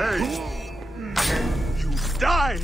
Hey! You die!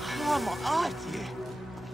حرام آتی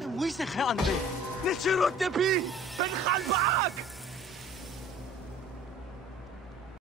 نمویس خیانده نچه رو دپی بنخال باک